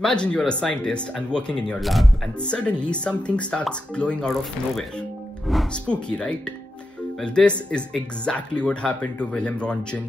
Imagine you're a scientist and working in your lab and suddenly something starts glowing out of nowhere. Spooky, right? Well, this is exactly what happened to Wilhelm Röntgen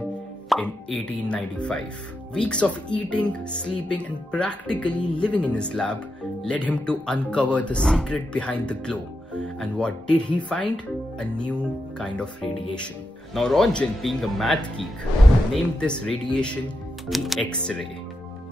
in 1895. Weeks of eating, sleeping and practically living in his lab led him to uncover the secret behind the glow. And what did he find? A new kind of radiation. Now Röntgen, being a math geek, named this radiation the X-ray.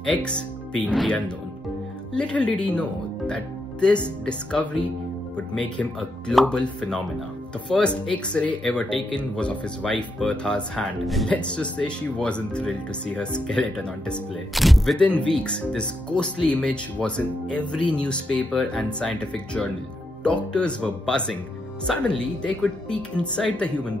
X being the unknown. Little did he know that this discovery would make him a global phenomenon. The first X-ray ever taken was of his wife Bertha's hand and let's just say she wasn't thrilled to see her skeleton on display. Within weeks, this ghostly image was in every newspaper and scientific journal. Doctors were buzzing. Suddenly, they could peek inside the human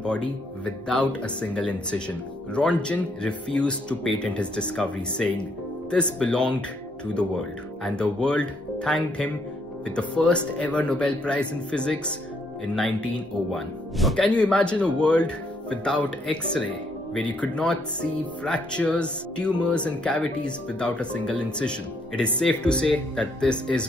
body without a single incision. Röntgen refused to patent his discovery saying, this belonged to the world and the world thanked him with the first ever Nobel Prize in Physics in 1901. Now can you imagine a world without X-ray where you could not see fractures, tumors and cavities without a single incision. It is safe to say that this is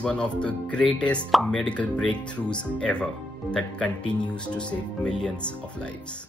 one of the greatest medical breakthroughs ever that continues to save millions of lives.